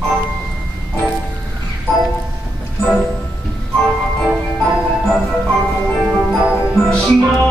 She knows.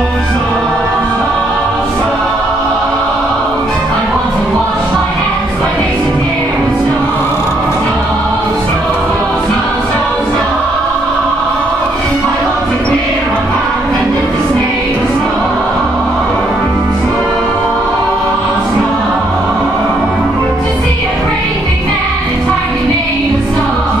아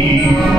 You.